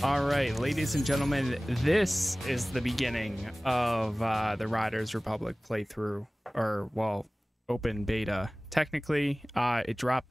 All right, ladies and gentlemen, this is the beginning of uh, the Riders Republic playthrough, or well, open beta. Technically, uh, it dropped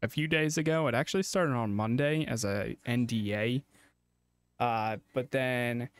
a few days ago. It actually started on Monday as a NDA, uh, but then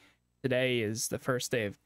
today is the first day of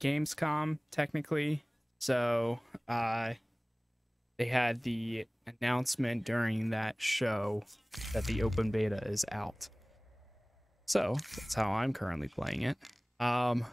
Gamescom, technically. So uh, they had the announcement during that show that the open beta is out. So that's how I'm currently playing it. Um,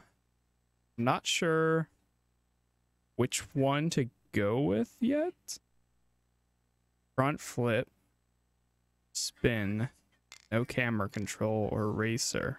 I'm not sure which one to go with yet. Front flip, spin, no camera control or racer.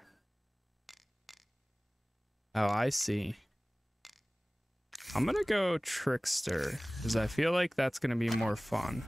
Oh, I see. I'm gonna go trickster because I feel like that's gonna be more fun.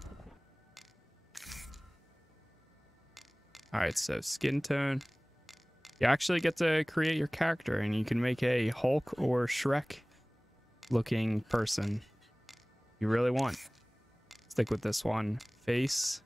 All right, so skin tone you actually get to create your character and you can make a Hulk or Shrek looking person you really want. Stick with this one. Face.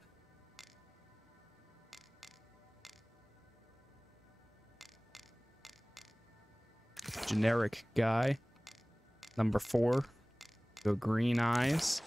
Generic guy. Number four. Go green eyes.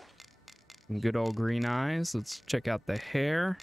Some good old green eyes. Let's check out the hair.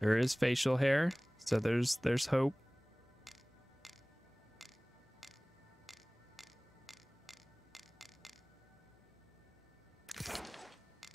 There is facial hair, so there's there's hope.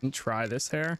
And try this hair.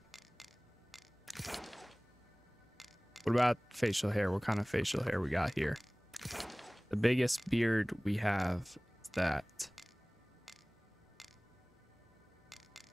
What about facial hair? What kind of facial hair we got here? The biggest beard we have is that.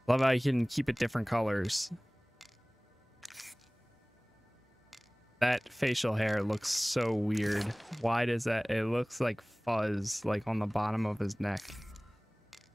Love how you can keep it different colors. That facial hair looks so weird. Why does that? It looks like fuzz, like on the bottom of his neck.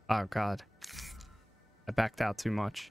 Oh, God. I backed out too much.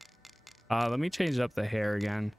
Uh, let me change up the hair again.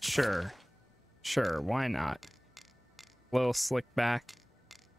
Sure. Sure, why not? Little slick back.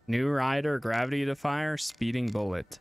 New rider, gravity defier, speeding bullet.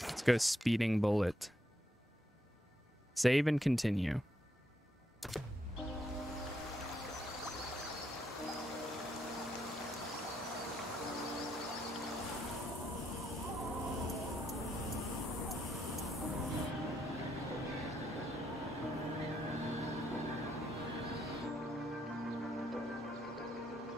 Let's go speeding bullet. Save and continue.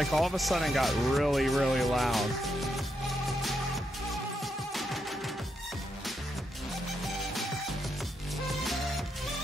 Like all of a sudden got really, really loud.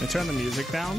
I turn the music down.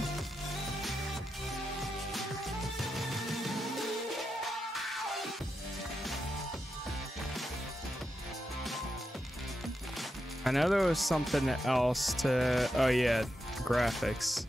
I know there was something else to. Oh, yeah, graphics.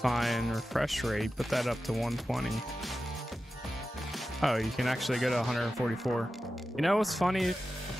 Fine. Refresh rate, put that up to 120. Oh, you can actually go to 144. You know what's funny?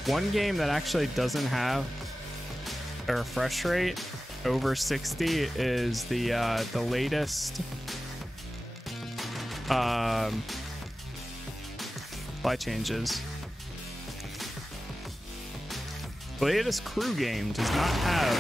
One game that actually doesn't have a refresh rate over 60 is the uh, the latest um, supply changes. The latest crew game does not have.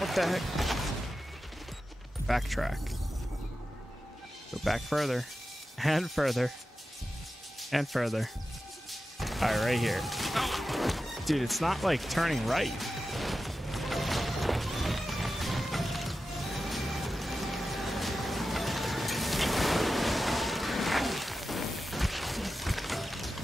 What the heck? Backtrack. Go back further. And further. And further. Alright, right here. Dude, it's not like turning right.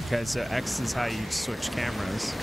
Okay, so X is how you switch cameras.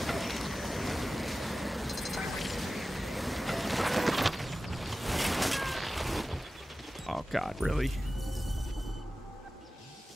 Really?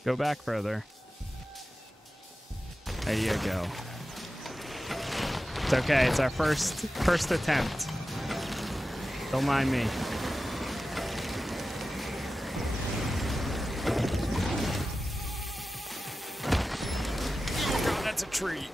Go back further. There you go. It's okay, it's our first first attempt. Don't mind me. Oh God, that's a tree.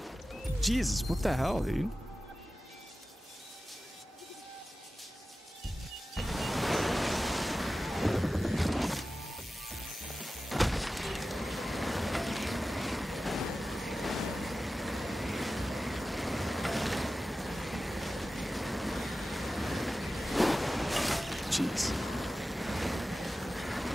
Jesus, what the hell, dude?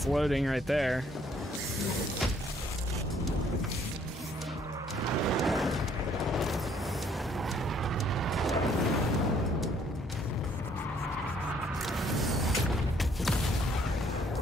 It's loading right there.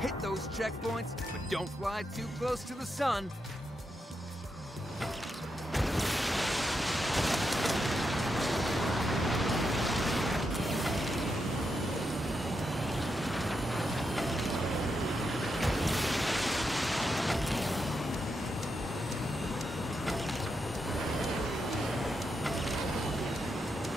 Hit those checkpoints, but don't fly too close to the sun.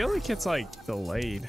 Feel like it's like delayed.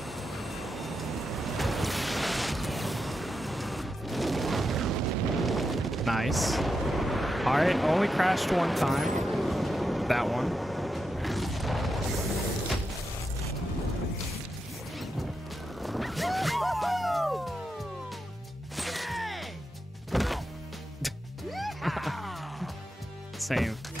Same.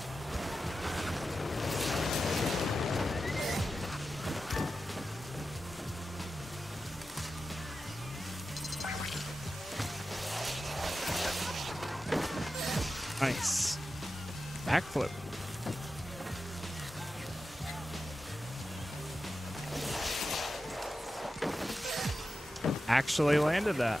Actually landed that.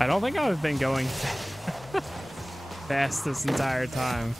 I don't think I've been going fast this entire time.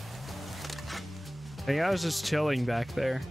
I think I was just chilling back there.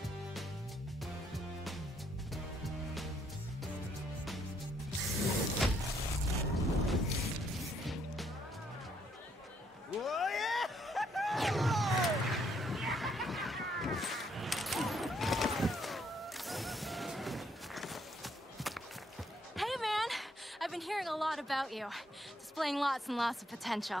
Potential.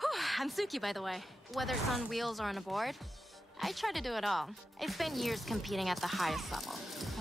Whew, I'm Suki, by the way. Whether it's on wheels or on a board, I try to do it all. I spent years competing at the highest level.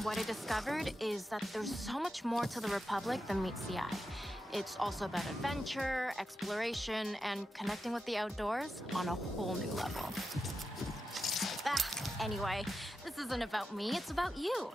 What I discovered is that there's so much more to the Republic than meets the eye. It's also about adventure, exploration, and connecting with the outdoors on a whole new level. Ah, anyway, this isn't about me, it's about you.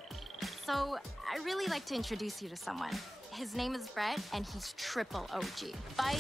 So, I really like to introduce you to someone. His name is Brett, and he's triple OG. Bike,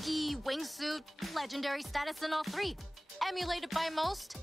ski, wingsuit, legendary status in all three. Emulated by most,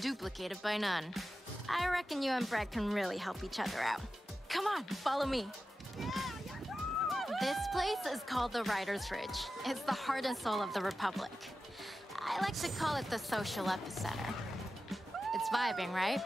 duplicated by none. I reckon you and Brett can really help each other out. Come on, follow me. This place is called the Riders Ridge. It's the heart and soul of the Republic. I like to call it the social epicenter. It's vibing, right?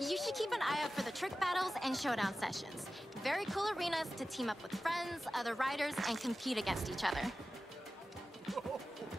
You should keep an eye out for the trick battles and showdown sessions. Very cool arenas to team up with friends, other riders, and compete against each other.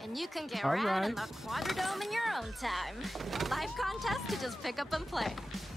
And you can get All around in right. the Quadrodome in your own time. Live contest to just pick up and play.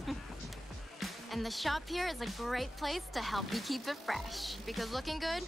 and the shop here is a great place to help you keep it fresh. Because looking good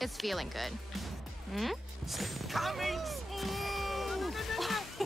is feeling good. Hmm? Coming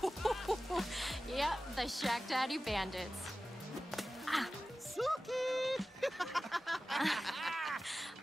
Yep, the Shack Daddy Bandits.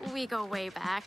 We go way back.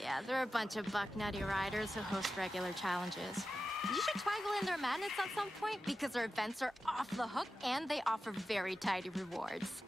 Yeah, they're a bunch of buck nutty riders who host regular challenges. You should twaggle in their madness at some point because their events are off the hook and they offer very tidy rewards.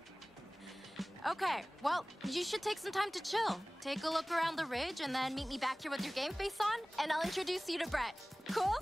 Okay, well, you should take some time to chill. Take a look around the ridge and then meet me back here with your game face on, and I'll introduce you to Brett. Cool?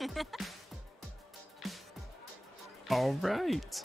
All right.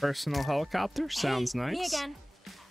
Personal helicopter sounds hey, nice. Me again.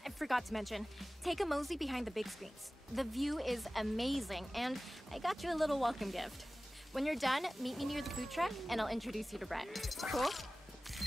I forgot to mention. Take a mosey behind the big screens. The view is amazing, and I got you a little welcome gift. When you're done, meet me near the food truck, and I'll introduce you to Brett. Cool?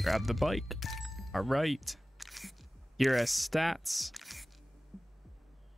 Grab the bike. All right. Gear as stats.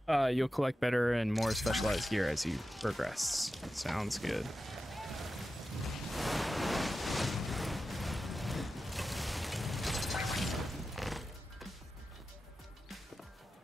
Uh, you'll collect better and more specialized gear as you progress. Sounds good.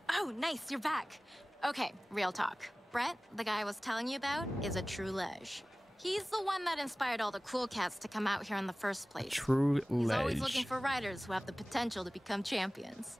Oh, nice, you're back. Okay, real talk. Brett, the guy I was telling you about, is a true ledge. He's the one that inspired all the cool cats to come out here in the first place. True He's always looking for riders who have the potential to become champions.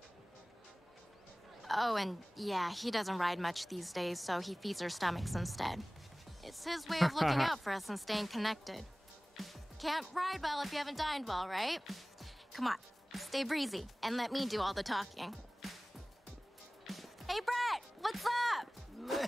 Oh, and yeah, he doesn't ride much these days, so he feeds our stomachs instead. It's his way of looking out for us and staying connected. Can't ride well if you haven't dined well, right? Come on, stay breezy and let me do all the talking. Hey, Brett, what's up?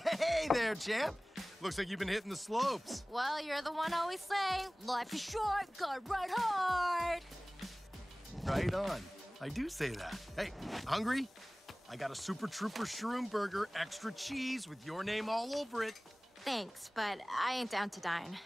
Hey there, champ. Looks like you've been hitting the slopes. Well, you're the one always saying, life is short, gotta ride hard. Right on. I do say that. Hey, hungry? I got a Super Trooper Shroom Burger, extra cheese with your name all over it. Thanks, but I ain't down to dine.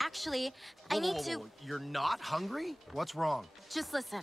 Actually, I need whoa, whoa, to. You're not hungry? What's wrong? Just listen.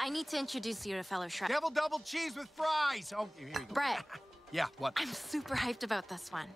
I need to introduce you to fellow Shrek. Devil double cheese with fries. Oh, here you go. Brett, Yeah, what? I'm super hyped about this one.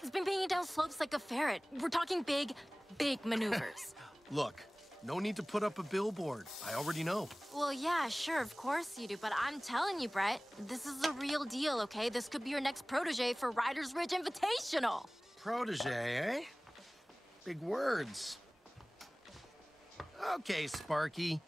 He's been banging down slopes like a ferret. We're talking big, big maneuvers. Look, no need to put up a billboard. I already know. well, yeah, sure, of course you do, but I'm telling you, Brett, this is the real deal, okay? This could be your next protege for Riders Ridge Invitational. Protege, eh? Big words. Okay, Sparky.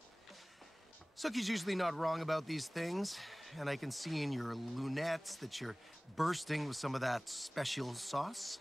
Suki's usually not wrong about these things, and I can see in your lunettes that you're bursting with some of that special sauce.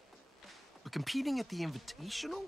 But competing at the Invitational?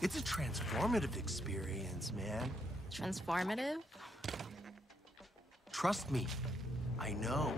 It's a transformative experience, man. Transformative? Trust me, I know.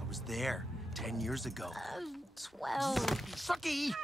I was there 10 years ago. Um, 12. Sucky!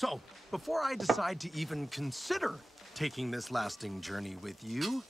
So, before I decide to even consider taking this lasting journey with you,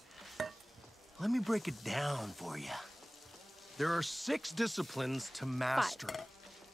let me break it down for you. There are six disciplines to master. Five.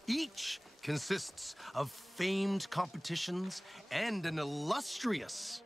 Each consists of famed competitions and an illustrious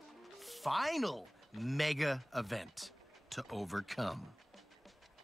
final mega event to overcome.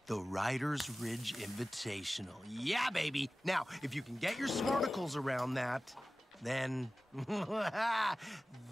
The Riders Ridge Invitational. Yeah, baby. Now, if you can get your smarticles around that, then,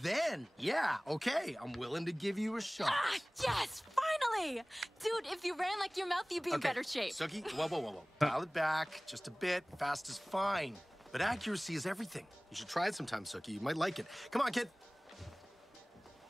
then, yeah, okay, I'm willing to give you a shot. Ah, yes, finally! Dude, if you ran like your mouth, you'd be in better shape. Suki, whoa, whoa, whoa, whoa. Dial it back just a bit. Fast is fine. But accuracy is everything. You should try it sometime, Suki. You might like it. Come on, kid.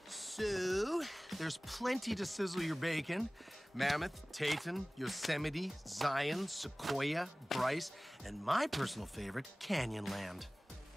So, there's plenty to sizzle your bacon. Mammoth, Teton, Yosemite, Zion, Sequoia, Bryce, and my personal favorite, Canyonland.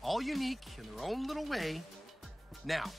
All unique in their own little way. Now,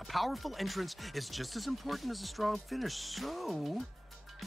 a powerful entrance is just as important as a strong finish, so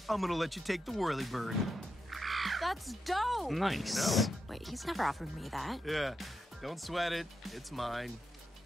I'm gonna let you take the whirly bird. That's dope! Nice. Wait, he's never offered me that. Yeah, don't sweat it. It's mine.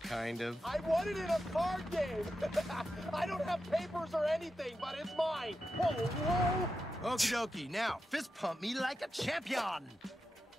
Kind of. I won it in a card game. I don't have papers or anything, but it's mine. Whoa, whoa. Okie dokie. Now, fist pump me like a champion.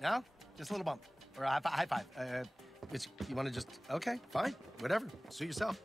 Now, just a little bump. Or a high five. High five. Uh, it's, you want to just, okay, fine. Whatever. Suit yourself.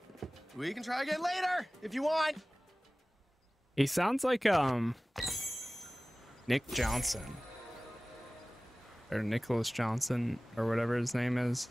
We can try again later if you want. He sounds like um Nick Johnson. Or Nicholas Johnson or whatever his name is.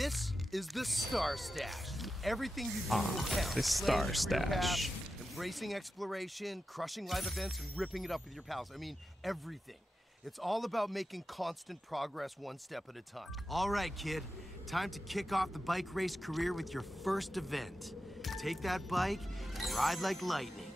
This is the Star Stash. Everything you do Ah, will count. the Star your career path, Stash. Embracing exploration, crushing live events, and ripping it up with your pals. I mean, everything. It's all about making constant progress one step at a time. All right, kid. Time to kick off the bike race career with your first event. Take that bike and ride like lightning.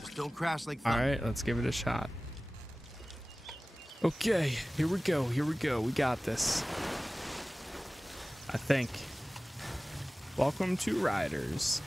Just don't crash like All thunder. right, let's give it a shot. Okay, here we go. Here we go. We got this. I think. Welcome to Riders.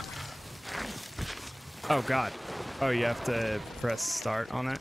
oh god. Oh, you have to press start on it.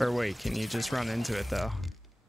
Or wait, can you just run into it though?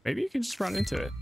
Maybe you can just run into it.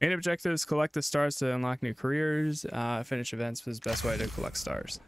Main objectives, collect the stars to unlock new careers. Uh, finish events is the best way to collect stars.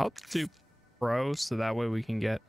I'll do pro so that way we can get...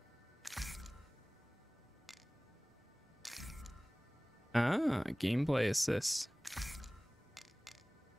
Ah, gameplay assist.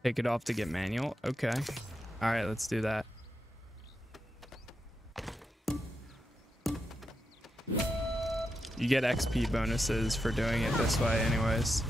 Take it off to get manual. Okay. All right, let's do that. You get XP bonuses for doing it this way anyways.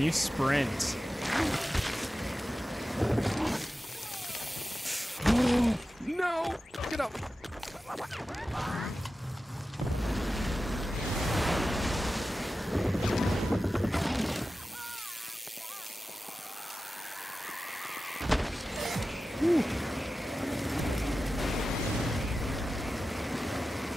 When you sprint. no! Get up!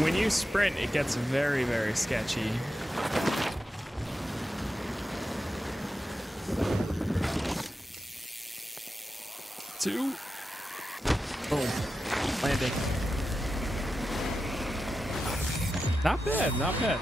When you sprint, it gets very, very sketchy. Two. Boom. Landing. Not bad, not bad.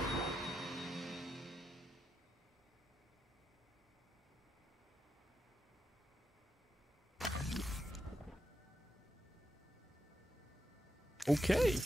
Okay.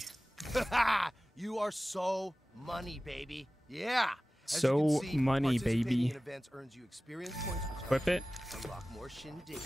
you are so money, baby. Yeah. As So see, money, baby. In events earns you experience points, Equip it. unlock more shindig.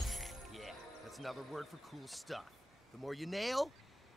Yeah, that's another word for cool stuff. The more you nail,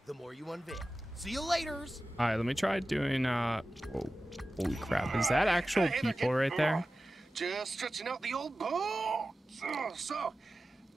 the more you unveil. See you later's. All right, let me try doing. Uh, whoa, holy crap! Is that actual people right there? Just stretching out the old bones. Uh, So,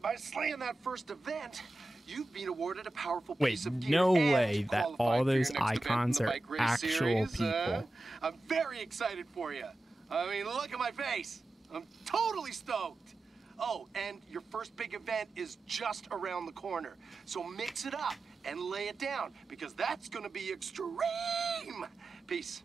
by slaying that first event, you've been awarded a powerful Wait, piece of gear no way that all those next event in icons are actual series, uh, people. I'm very excited for you. I mean, look at my face. I'm totally stoked. Oh, and your first big event is just around the corner. So mix it up and lay it down because that's going to be extreme. Peace.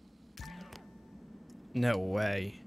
No way.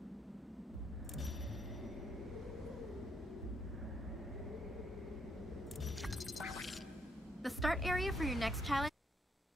The start area for your next challenge.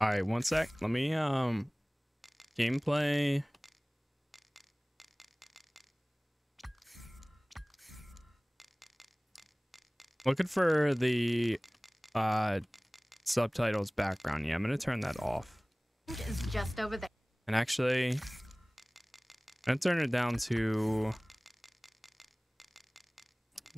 All right, one sec. Let me um gameplay. Looking for the uh subtitles background. Yeah, I'm gonna turn that off. is just over there. And actually, I'm gonna turn it down to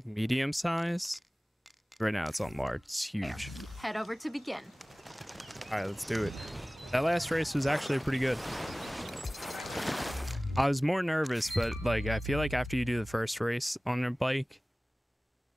medium size. Right now it's on large. It's huge. Head over to begin. All right, let's do it. That last race was actually pretty good. I was more nervous, but like I feel like after you do the first race on a bike,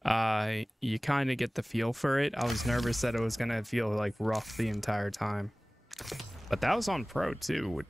uh, you kind of get the feel for it. I was nervous that it was gonna feel like rough the entire time, but that was on pro too, which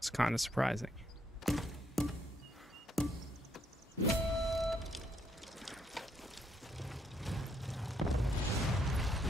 is kind of surprising.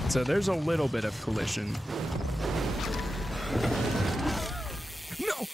So there's a little bit of collision. No!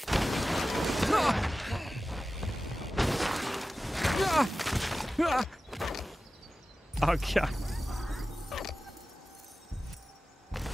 Ah! Ah! Ah! Oh god.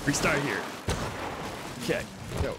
Restart here. Okay, go.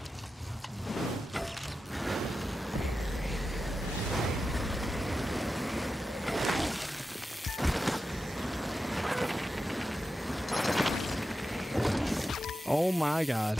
Oh my god.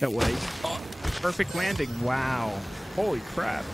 No way. Oh, perfect landing. Wow. Holy crap.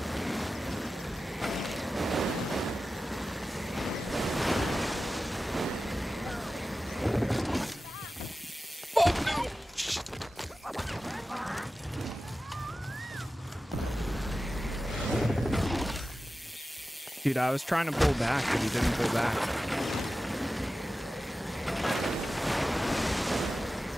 Dude, I was trying to pull back, but he didn't pull back.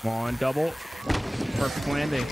Come on, double. Perfect landing.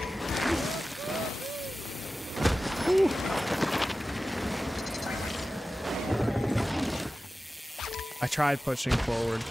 I tried pushing forward.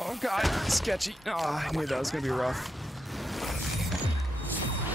Oh god, sketchy. Oh, I knew that was gonna be rough.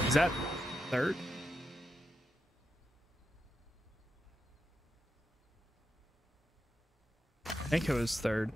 Is that third? I think it was third.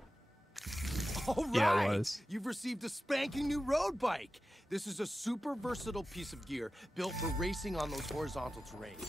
All right. Yeah, it was. You've received a spanking new road bike. This is a super versatile piece of gear built for racing on those horizontal terrains.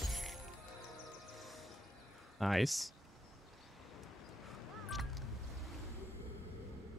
Nice.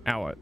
What?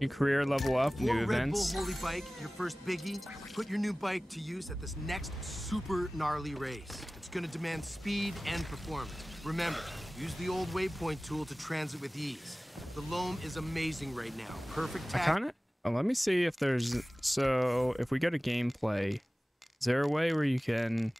New career level up, new Red Bull events. Holy Bike, your first biggie, put your new bike to use at this next super gnarly race. It's gonna demand speed and performance. Remember, use the old waypoint tool to transit with ease. The loam is amazing right now. Perfect I tack. kind of. Oh, let me see if there's. So if we go to gameplay, is there a way where you can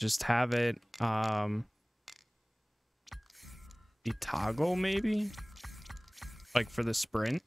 just have it um be toggle maybe, like for the sprint?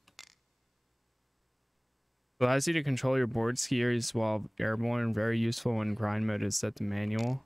Allows you to control your board skiers while airborne. Very useful when grind mode is set to manual.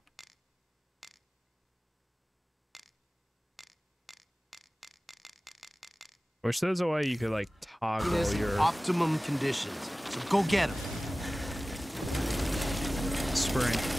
Wish there was a way you could like toggle your optimum conditions. So go get them. sprint.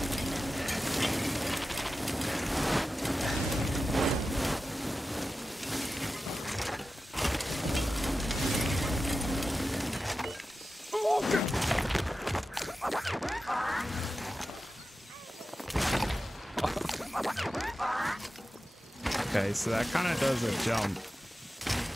So that kind of does a jump.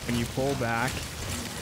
When you pull back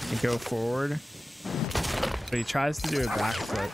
and go forward, but he tries to do a backflip.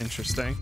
Interesting.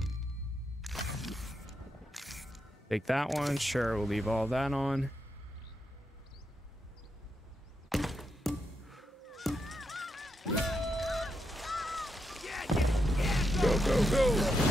Take that one. Sure, we'll leave all that on. Go, go, go.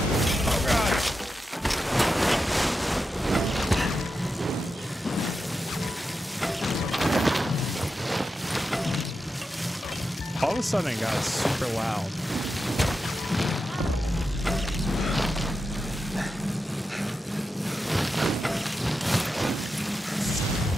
All of a sudden it got super loud.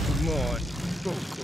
Come on. Go, go.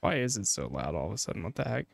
Why is it so loud all of a sudden? What the heck?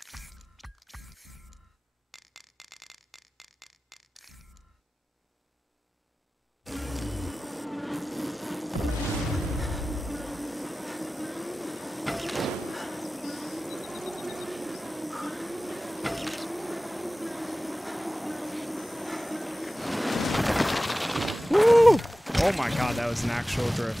Was an actual drift.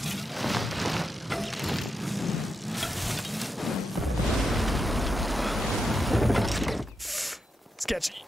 Sketchy.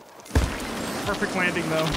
Perfect landing though.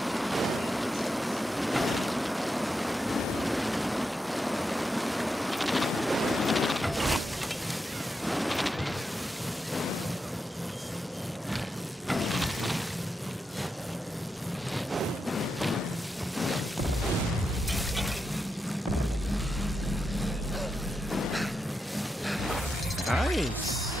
Nice.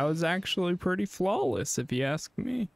That was actually pretty flawless, if you ask me.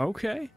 Okay.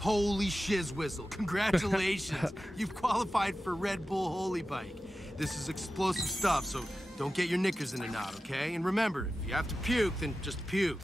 Holy shiz shizwizzle. Congratulations. You've qualified for Red Bull Holy Bike. This is explosive stuff, so don't get your knickers in a knot, okay? And remember, if you have to puke, then just puke.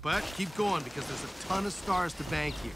But keep going because there's a ton of stars to bank here.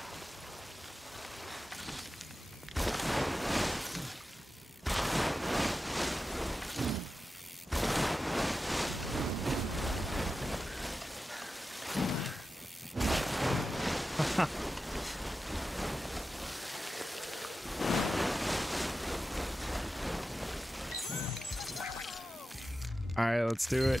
All right, let's do it.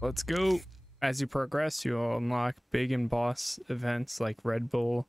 Let's go. As you progress, you'll unlock big and boss events like Red Bull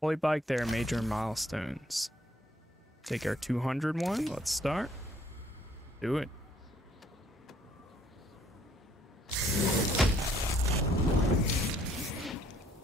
Holy Bike. They are major milestones. Take our 200 one. Let's start. Do it.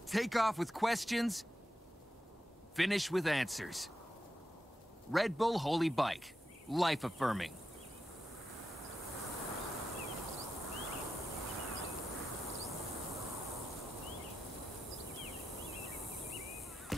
Take off with questions, finish with answers. Red Bull Holy Bike. Life affirming.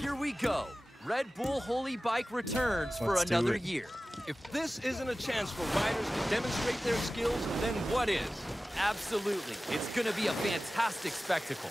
Here we go. Red Bull Holy Bike returns for Let's do another year. If this isn't a chance for riders to demonstrate their skills, then what is? Absolutely. It's gonna be a fantastic spectacle.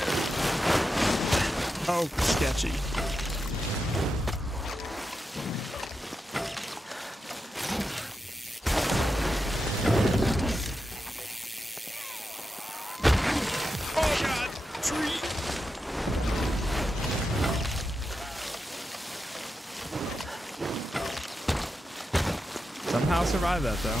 That though.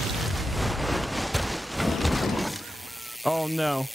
Oh no.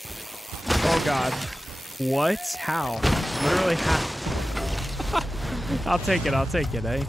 Oh god. What? How? Literally how? I'll take it, I'll take it, eh?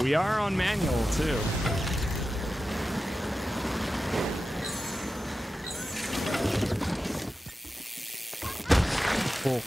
We are on manual too. Cool.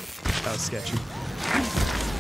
That was sketchy.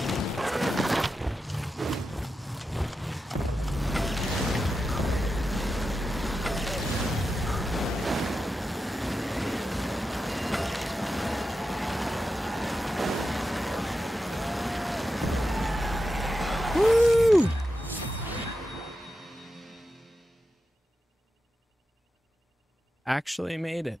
Actually made it.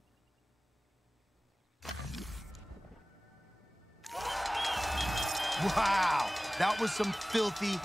Wow, that was some filthy,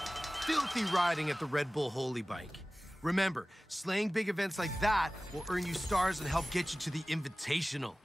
filthy riding at the Red Bull Holy Bike. Remember, slaying big events like that will earn you stars and help get you to the Invitational.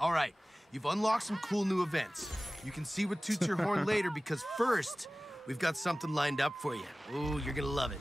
All right, you've unlocked some cool new events. You can see what toots your horn later because first, we've got something lined up for you. Ooh, you're gonna love it.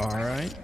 All right.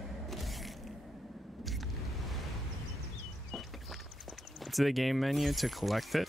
To the game menu to collect it.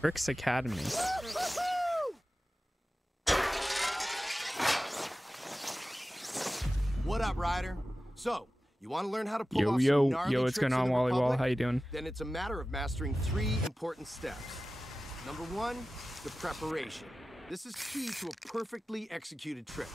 Tricks Academy. What up, Ryder? So, you want to learn how to pull Yo, off yo, some gnarly yo, what's going on, Wally Wall? How you doing? Then it's a matter of mastering three important steps. Number one, the preparation. This is key to a perfectly executed trick.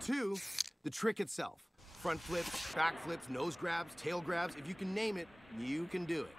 Two, the trick itself. Front flips, back flips, nose grabs, tail grabs, if you can name it, you can do it.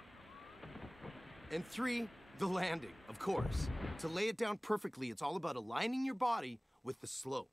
And three, the landing, of course. To lay it down perfectly, it's all about aligning your body with the slope.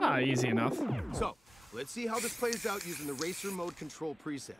Ah, easy enough. So, let's see how this plays out using the racer mode control preset.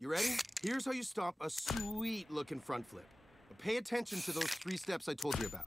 You ready? Here's how you stomp a sweet looking front flip. But pay attention to those three steps I told you about.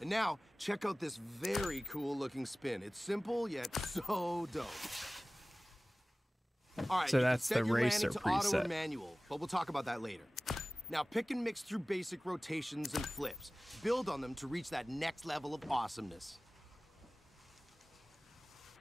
And now, check out this very cool looking spin. It's simple yet so dope. All right, So that's the racer auto preset. manual, but we'll talk about that later. Now pick and mix through basic rotations and flips. Build on them to reach that next level of awesomeness.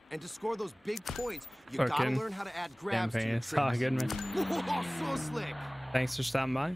And to score those big points, you gotta learn how to add grabs to your tricks. good, man. Whoa, so slick! Thanks for stopping by.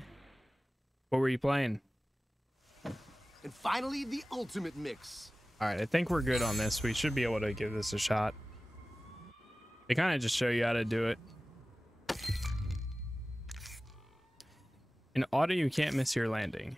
What were you playing? And finally, the ultimate mix. All right, I think we're good on this. We should be able to give this a shot. They kind of just show you how to do it. In auto, you can't miss your landing.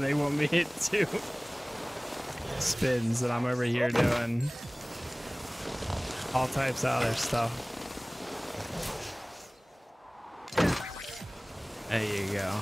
They want me hit two spins, and I'm over here doing all types of other stuff. There you go.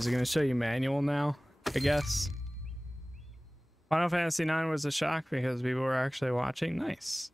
Is it going to show you manual now? I guess. Final Fantasy IX was a shock because people were actually watching. Nice.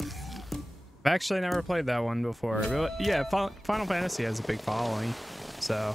I've actually never played that one before. But yeah, Final Fantasy has a big following. So.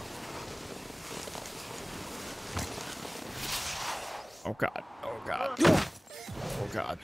Oh god. Oh god. Oh god.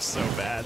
so bad.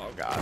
Oh god.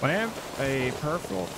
When I have a purple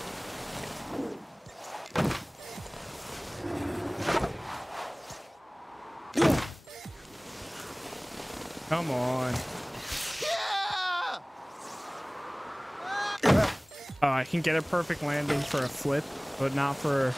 can get a perfect landing for a flip, but not for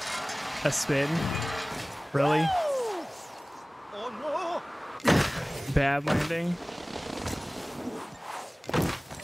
a spin. Really? Oh Bad landing.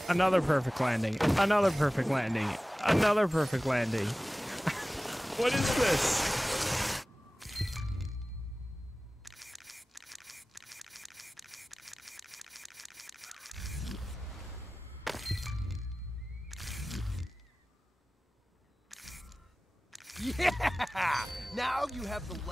Another perfect landing. Another perfect landing. Another perfect landing. what is this?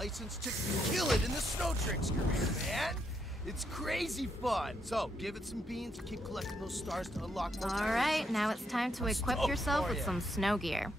License to kill it in the snow tricks career, man! It's crazy fun. So, give it some beans and keep collecting those stars to unlock more. All tires. right, now it's time to equip stoked yourself with ya. some snow gear.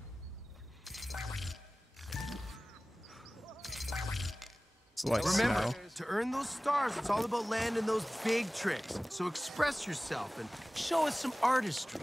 It's like Remember, snow. to earn those stars, it's all about landing those big tricks. So express yourself and show us some artistry.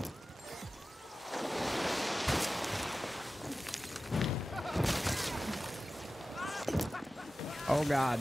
Oh god.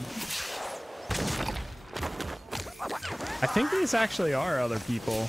I think these actually are other people.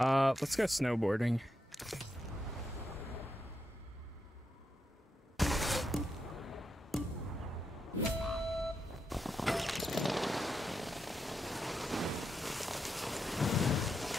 Uh, let's go snowboarding.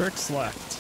Tricks left.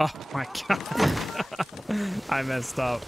Oh my god. I messed up.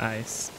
Nice.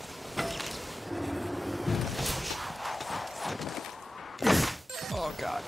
Oh god.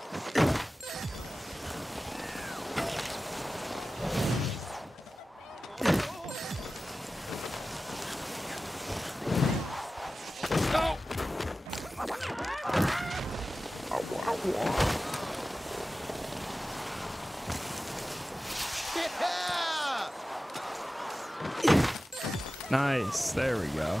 Nice. There we go.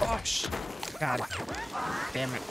Gosh. God. Damn it.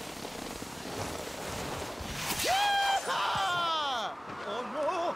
Oh!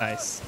Nice.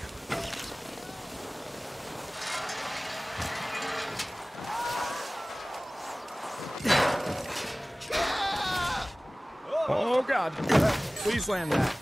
Oh god. Please land that.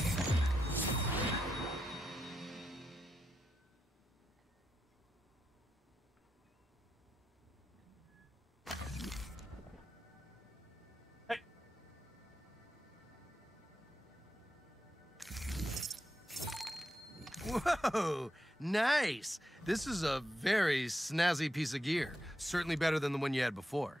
Whoa, nice. This is a very snazzy piece of gear. Certainly better than the one you had before.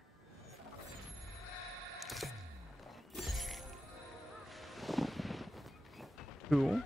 Cool.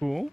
Cool.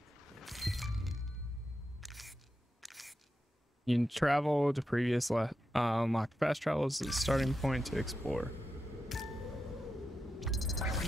You can travel to previous uh, unlocked fast travels as a starting point to explore.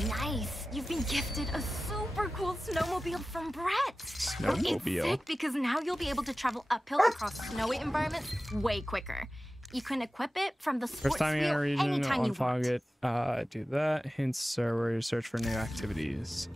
Nice! You've been gifted a super cool snowmobile from Brett! It's Snowmobile. sick because now you'll be able to travel uphill across snowy environments way quicker. You can equip it from the sports First time in wheel a region, anytime you want. it. Uh, do that. Hints are where you search for new activities.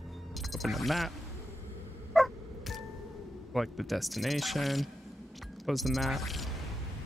Open the map. Select the destination. Close the map.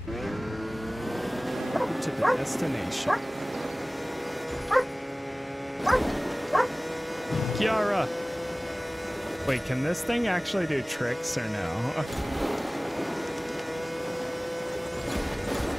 To the destination. Kiara! Wait, can this thing actually do tricks or no?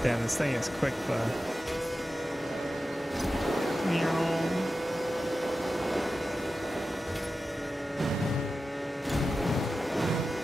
Damn, this thing is quick though.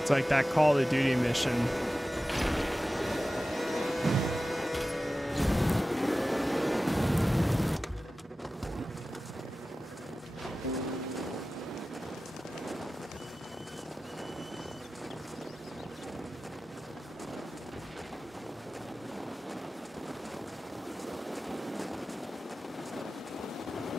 It's like that Call of Duty mission.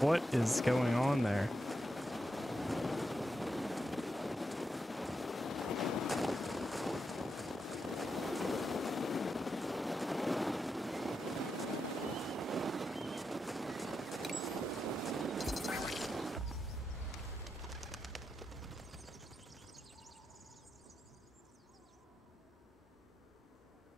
What is going on there?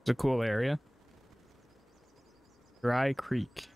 It's a cool area. Dry Creek.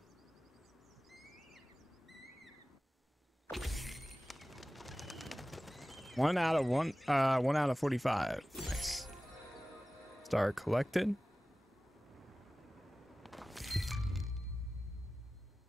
One out of one, uh, one out of 45. Nice. Star collected.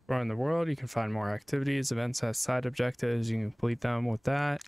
Around the world, you can find more activities. Events has side objectives. You can complete them with that.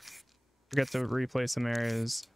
Forget to replay some areas.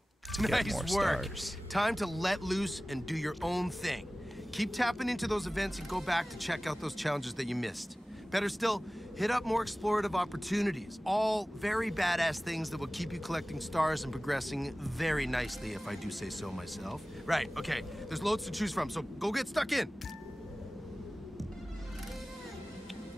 To get more Nice work. stars. Time to let loose and do your own thing. Keep tapping into those events and go back to check out those challenges that you missed. Better still, hit up more explorative opportunities. All very badass things that will keep you collecting stars and progressing very nicely, if I do say so myself. Right, okay. There's loads to choose from, so go get stuck in.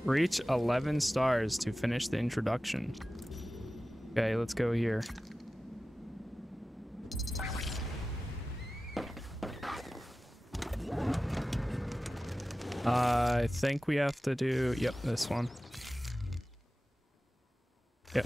Reach 11 stars to finish the introduction. Okay, let's go here. I think we have to do, yep, this one. Yep.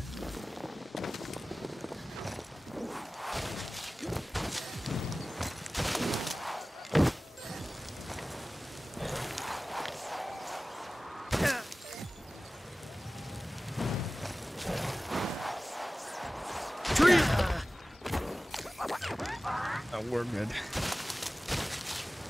Oh, we're good.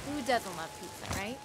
Who doesn't love pizza, right?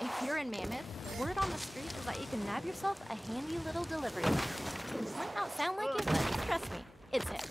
If you're in Mammoth, word on the street is that you can nab yourself a handy little delivery. van. It might not sound like it, but trust me, it's it.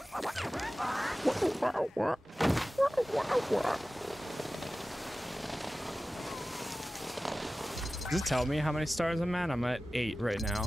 Does it tell me how many stars I'm at? I'm at eight right now.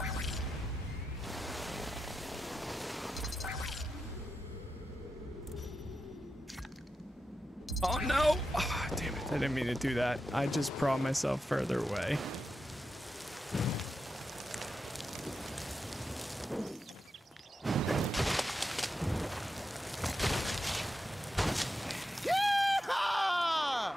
Oh no! Ah, damn it, I didn't mean to do that. I just brought myself further away.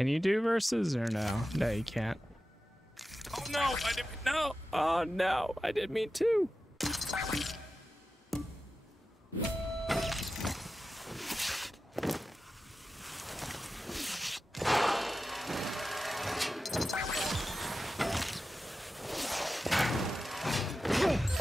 Can you do verses or no? No, you can't. Oh no, I didn't no. Oh no, I didn't mean to.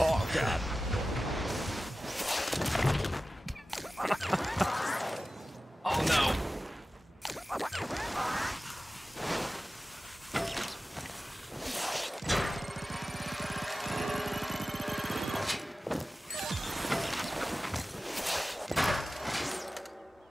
Oh god. oh no.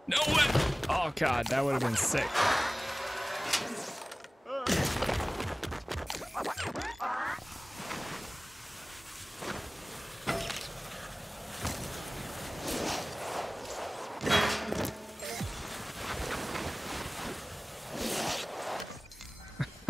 No way! Oh god, that would have been sick.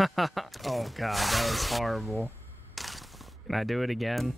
oh god, that was horrible. Can I do it again?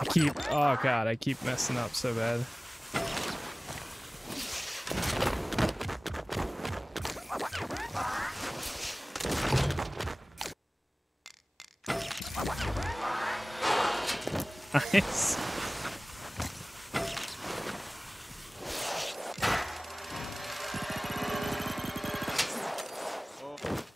I keep, oh god, I keep messing up so bad.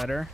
Better.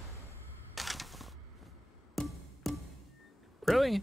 Really?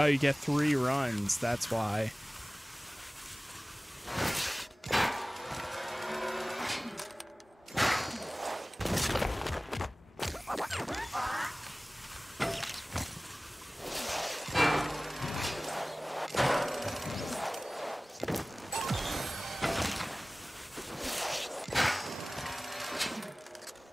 Oh, you get three runs. That's why.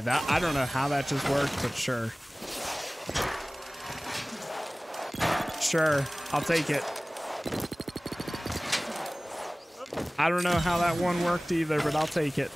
That I don't know how that just worked, but sure. Sure, I'll take it. I don't know how that one worked either, but I'll take it.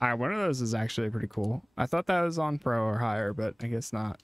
All right, one of those is actually pretty cool. I thought that was on pro or higher, but I guess not.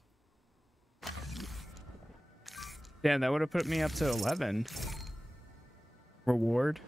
Damn, that would have put me up to 11. Reward.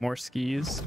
More skis.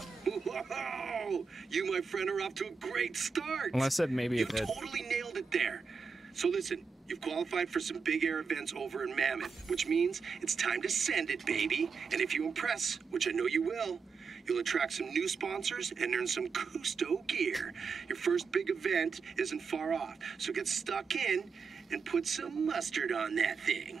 Whoa! You, my friend, are off to a great start. Unless said maybe did. totally nailed it there. So listen, you've qualified for some big air events over in Mammoth, which means it's time to send it, baby. And if you impress, which I know you will, you'll attract some new sponsors and earn some Custo gear. Your first big event isn't far off, so get stuck in and put some mustard on that thing.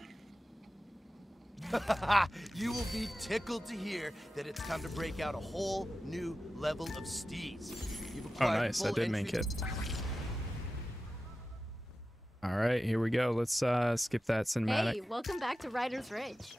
you will be tickled to hear that it's time to break out a whole new level of steez. Oh, nice. I did make it. All right, here we go. Let's uh, skip that cinematic. Hey, welcome back to Riders Ridge.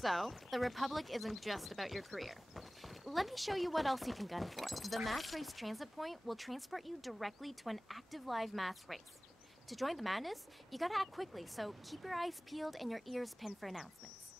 So, the Republic isn't just about your career. Let me show you what else you can gun for. The Mass Race Transit Point will transport you directly to an active live mass race. To join the madness, you gotta act quickly, so keep your eyes peeled and your ears pinned for announcements.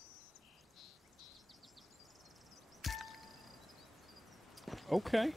Okay.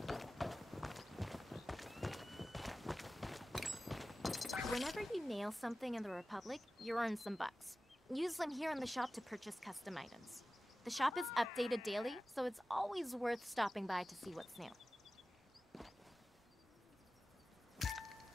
Whenever you nail something in the Republic, you earn some bucks. Use them here in the shop to purchase custom items. The shop is updated daily, so it's always worth stopping by to see what's new.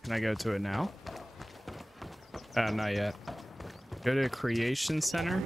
Can I go to it now? Uh, not yet. Go to Creation Center.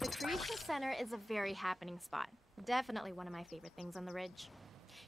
The Creation Center is a very happening spot. Definitely one of my favorite things on the Ridge.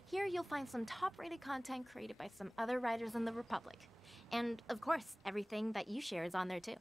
Here you'll find some top-rated content created by some other writers in the Republic. And, of course, everything that you share is on there too.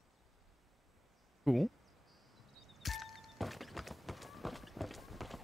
Cool.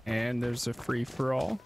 And there's a free for all.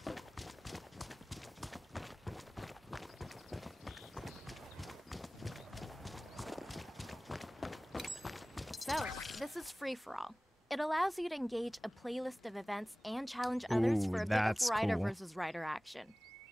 So, this is free for all. It allows you to engage a playlist of events and challenge others Ooh, for a bit of rider cool. versus rider action.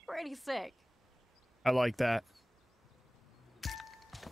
Pretty sick. I like that.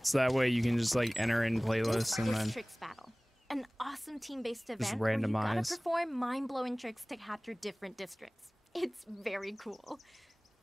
So that way you can just like enter in playlists and then Tricks Battle, an awesome team-based event where you randomize. gotta perform mind-blowing tricks to capture different districts. It's very cool.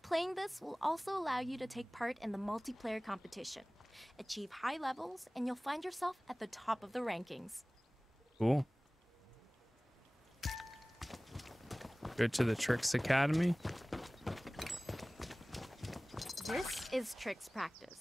Playing this will also allow you to take part in the multiplayer competition, achieve high levels, and you'll find yourself at the top of the rankings. cool. Go to the Tricks Academy. This is Tricks Practice,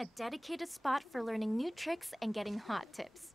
a dedicated spot for learning new tricks and getting hot tips.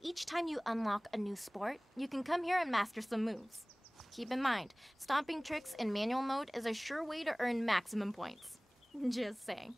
Each time you unlock a new sport, you can come here and master some moves. Keep in mind, stomping tricks in manual mode is a sure way to earn maximum points. Just saying.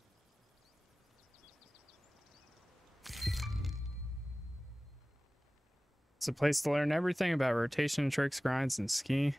It's a place to learn everything about rotation, tricks, grinds, and ski.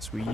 Sweet.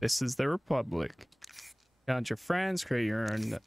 This is the Republic. Count your friends, create your own.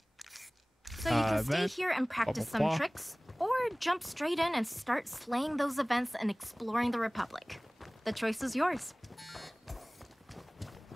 So you Uh, can stay event, here and practice blah, blah. some tricks, or jump straight in and start slaying those events and exploring the Republic. The choice is yours.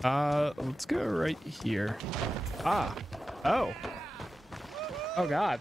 Uh, let's go right here. Ah. Oh. Oh God.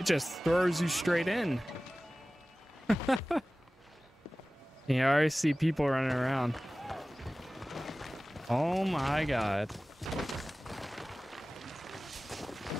It just throws you straight in. You already see people running around. Oh my god.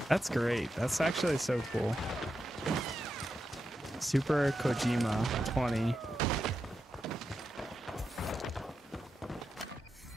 That's great. That's actually so cool. Super Kojima 20.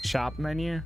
Shop menu.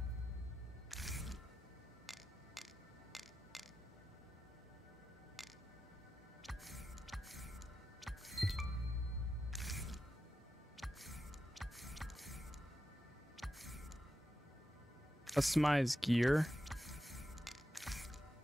Customize gear.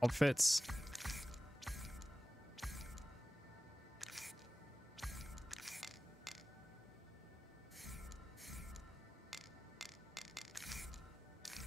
Outfits.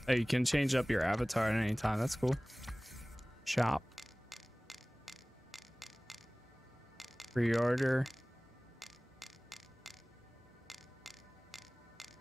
Oh, you can change up your avatar at any time. That's cool. Shop. Pre-order.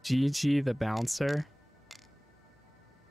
GG the bouncer.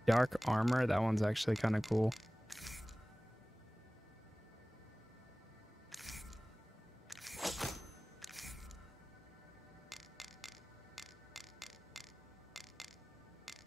Dark armor. That one's actually kind of cool.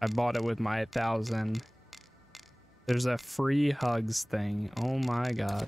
I bought it with my thousand. There's a free hugs thing. Oh my god.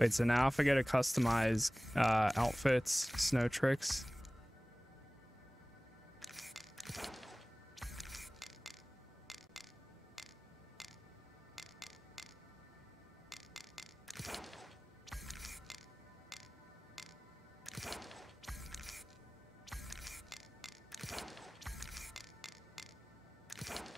Wait, so now if I get to customize uh, outfits, snow tricks.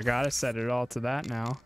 I gotta set it all to that now.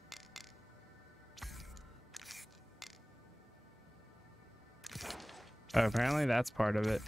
Oh, apparently that's part of it.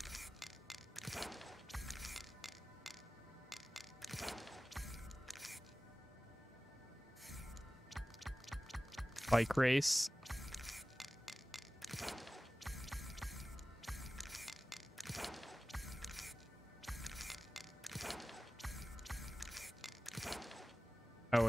Bike race.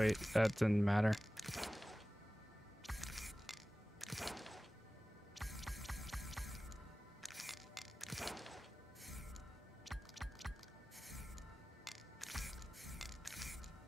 Wait, that didn't matter.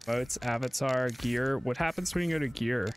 Boats, avatar, gear. What happens when you go to gear?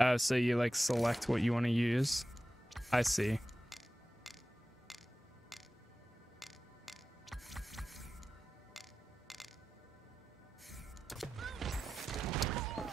Oh, so you like select what you want to use? I see.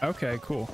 Okay, cool.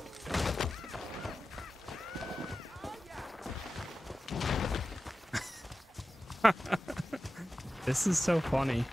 this is so funny.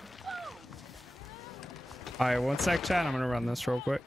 Alright, one sec chat, I'm gonna run this real quick.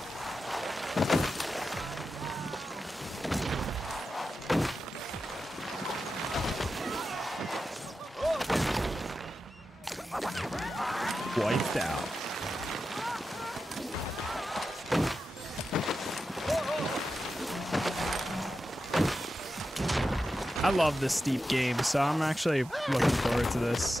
I love this steep game, so I'm actually looking forward to this.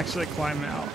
Actually climb out.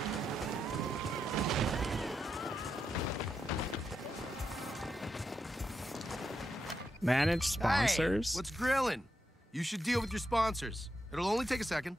Manage sponsors. Hey, what's grilling? You should deal with your sponsors. It'll only take a second.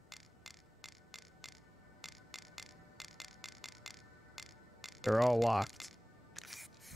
They're all locked.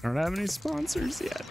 I don't have any sponsors yet.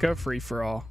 Go free for all.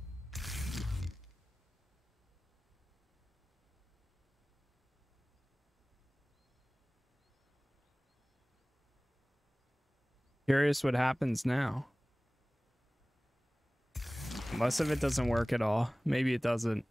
Curious what happens now. Most of it doesn't work at all. Maybe it doesn't.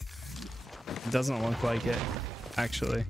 It doesn't look like it, actually.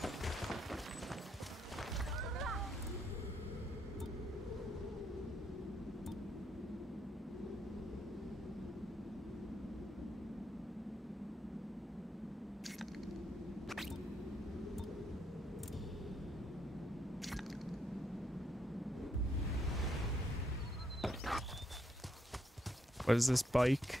What is this bike?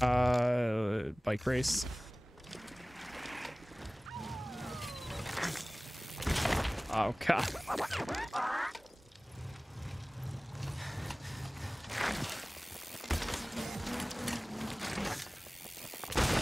Uh, bike race. Oh god.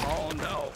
Oh no.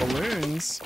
Balloons.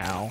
Ow.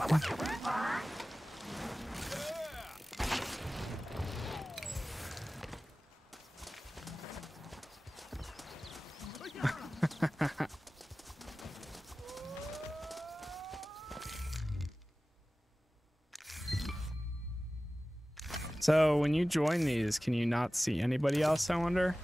So when you join these, can you not see anybody else, I wonder?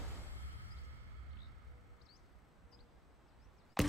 I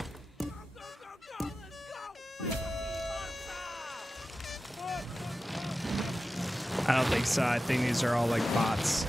don't think so. I think these are all like bots.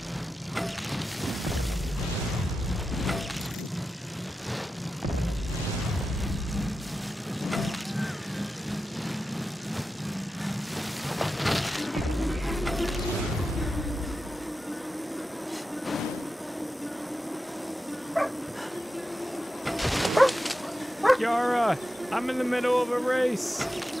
Yara, uh, I'm in the middle of a race.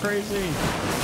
Crazy.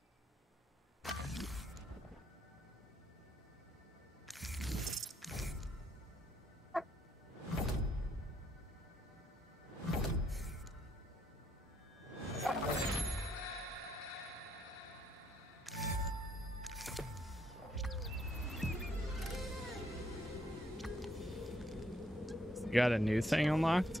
Got a new thing unlocked?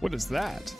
What is that?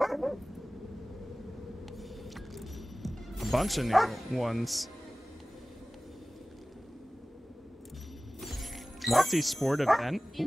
A bunch of new ones. Multi-sport event. I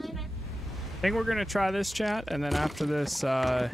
think we're gonna try this chat, and then after this, uh,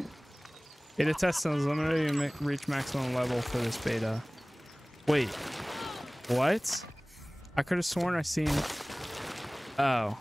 it attests is limited to reach maximum level for this beta. Wait, what? I could have sworn I seen. Oh,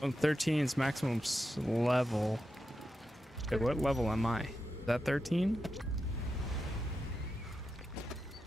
on 13 is maximum level. Okay, what level am I? Is that 13?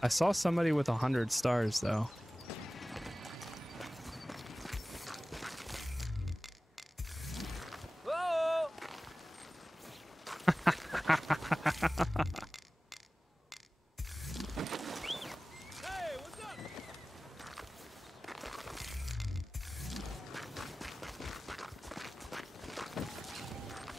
I saw somebody with a hundred stars though.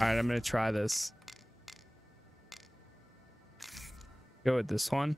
Alright, I'm gonna try this. Go with this one.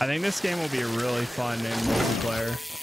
I think this game will be really fun in multiplayer.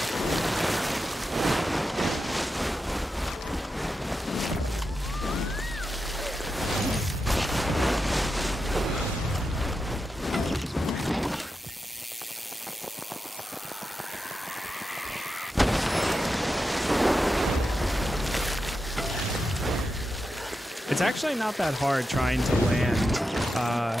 It's actually not that hard trying to land. Uh,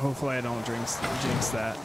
hopefully I don't jinx, jinx that.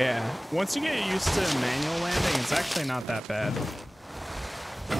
Yeah, once you get used to manual landing, it's actually not that bad.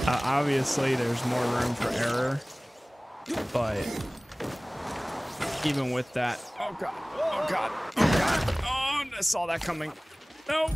Uh, obviously, there's more room for error, but even with that. Oh god. Oh god. Oh god. Oh, I saw that coming. No.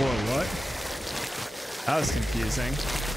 Whoa, what? That was confusing.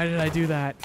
Why did I do that?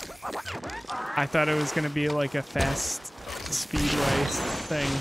I thought it was going to be like a fast speedway thing.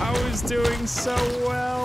I was doing so well.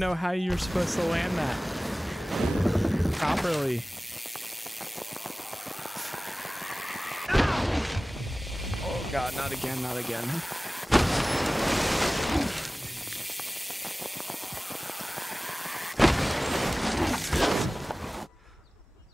Know how you're supposed to land that properly. Oh god, not again, not again.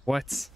What?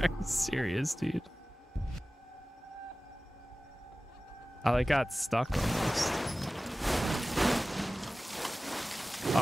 I'm serious, dude. Oh, I like got stuck almost.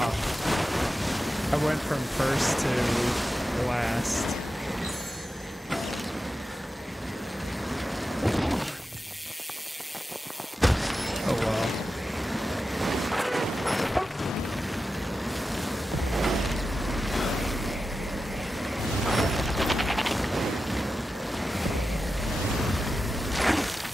I went from first to last.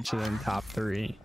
It, reach in top three.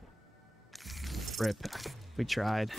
Rip. We tried.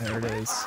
There it is.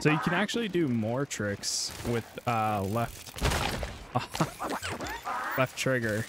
So you can actually do more tricks with uh, left left trigger.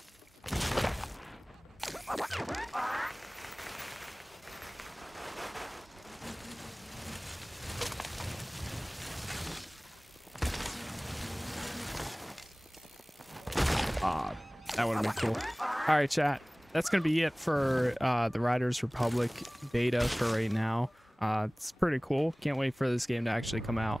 Uh, that would have been cool. All right, chat. That's going to be it for uh, the Riders Republic beta for right now. Uh, it's pretty cool. Can't wait for this game to actually come out.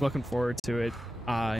Looking forward to it. Uh,